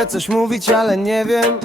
Chcę coś mówić, ale nie wiem.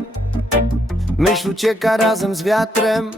Myśl ucieka razem z wiatrem.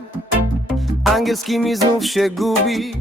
Angielskimi znów się gubi.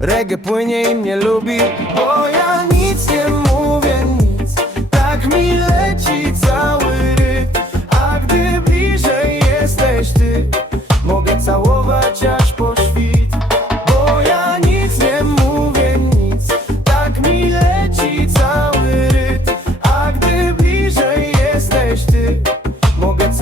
Reggae płynie i mnie lubi. Bo ja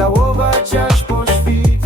całować aż po świt!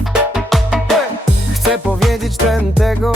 Chcę powiedzieć ten tego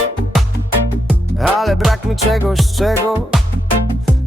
ale brak mi czegoś czego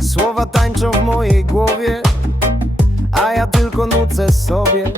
Słowa tańczą w mojej głowie A ja tylko nucę sobie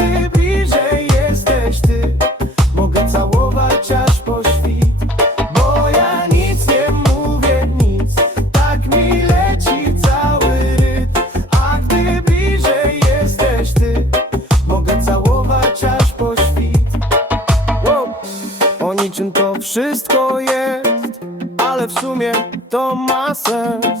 niczym to wszystko jest Ale w sumie to ma sens.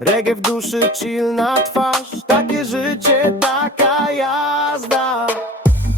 Reggae w duszy, chill na twarz Takie życie, taka jazda.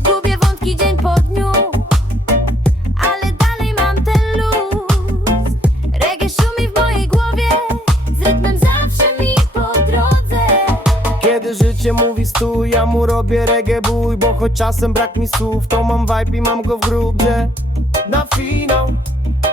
Gubię wątki dzień po dniu Ale dalej mam ten luz. Reggae szumi w mojej głowie Z rytmem zawsze mi po drodze. Kiedy życie mówi stój, ja mu robię reggae bój Bo choć czasem brak mi słów, to mam vibe i mam go w grubie Na finał,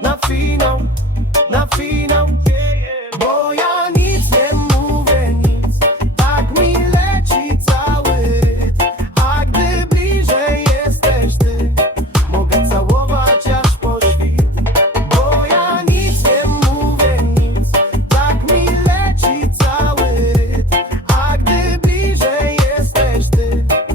na finał, na finał yeah.